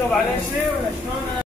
تكتب عليه شيء ولا شلون؟